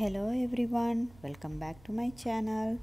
Hello everyone, welcome back to my channel.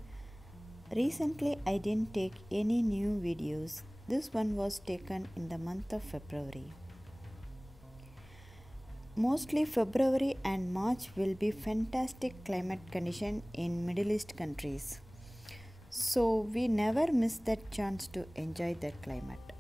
Recently I didn't take any new videos. This one was taken in the month of February. Mostly February and March will be fantastic climate condition in Middle East countries. So we never miss that chance to enjoy that climate.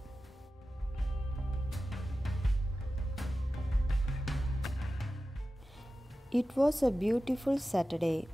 It was a beautiful Saturday.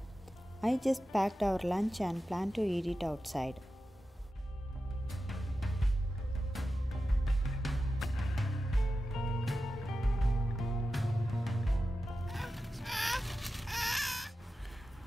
I just packed our lunch and planned to eat it outside.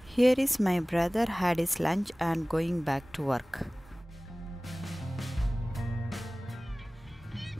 Here is my brother had his lunch and going back to work.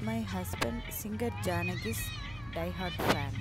My husband singer Janaki's die-hard fan.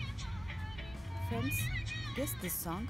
Friends, guess this song?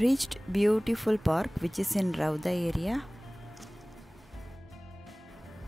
Reached beautiful park which is in Rawdah area.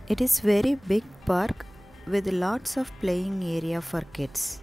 It is very big park with lots of playing area for kids.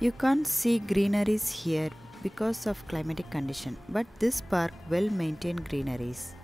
You can't see greeneries here because of climatic condition. But this park well maintained greeneries.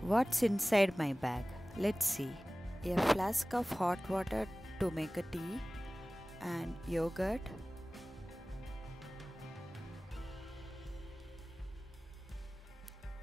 What's inside my bag? Let's see. A flask of hot water to make a tea and yogurt.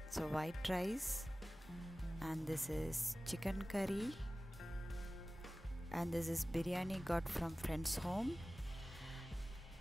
So white rice and this is chicken curry. And this is biryani got from friend's home.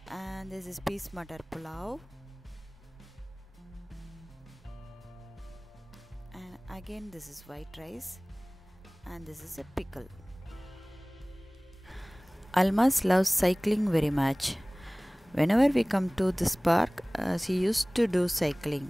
And this is peas matar pulao. And again this is white rice. And this is a pickle. Almas loves cycling very much. Whenever we come to this park uh, she used to do cycling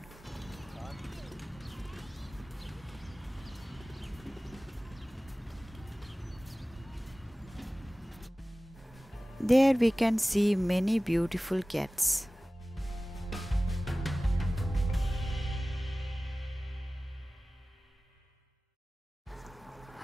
There we can see many beautiful cats.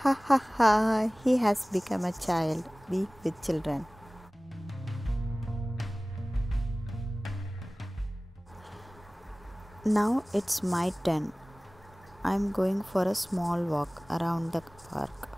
Ha ha ha, he has become a child. Be with children. Now it's my turn. I'm going for a small walk around the park.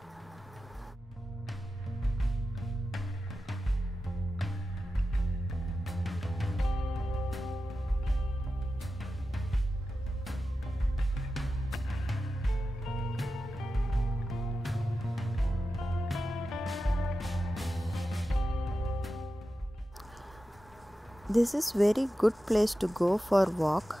This is very good place to go for walk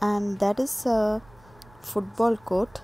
and that is a football court.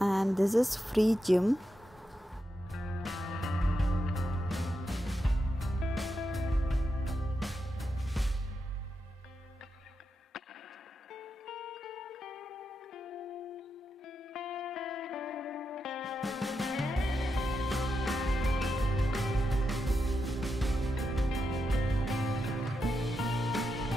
And this is free gym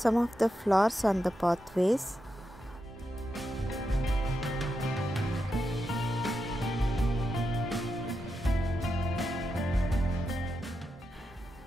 some of the flowers on the pathways.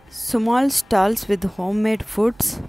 Small stalls with homemade foods.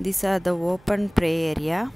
These are the open prey area.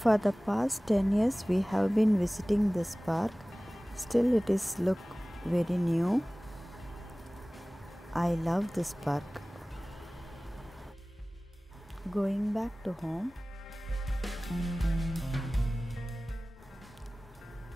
For the past 10 years we have been visiting this park. Still it is look very new. I love this park going back to home.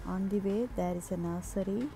On the way, there is a nursery.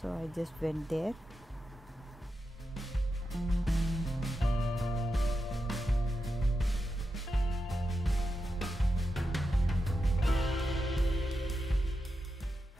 So I just went there.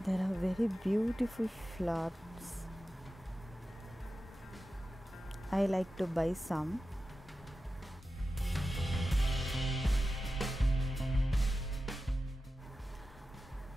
There are very beautiful flowers I like to buy some.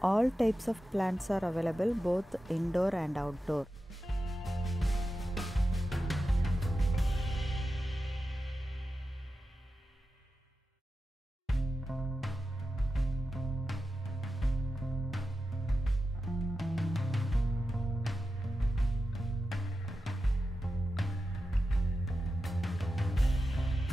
All types of plants are available both indoor and outdoor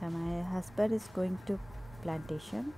my husband is going to plantation.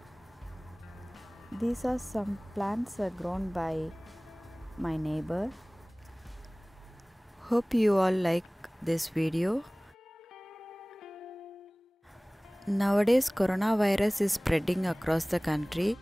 These are some plants are grown by my neighbor. Hope you all like this video. Nowadays coronavirus is spreading across the country.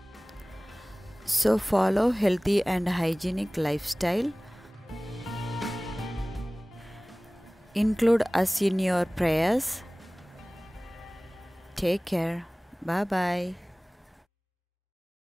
So follow healthy and hygienic lifestyle. Include us in your prayers Take care. Bye bye.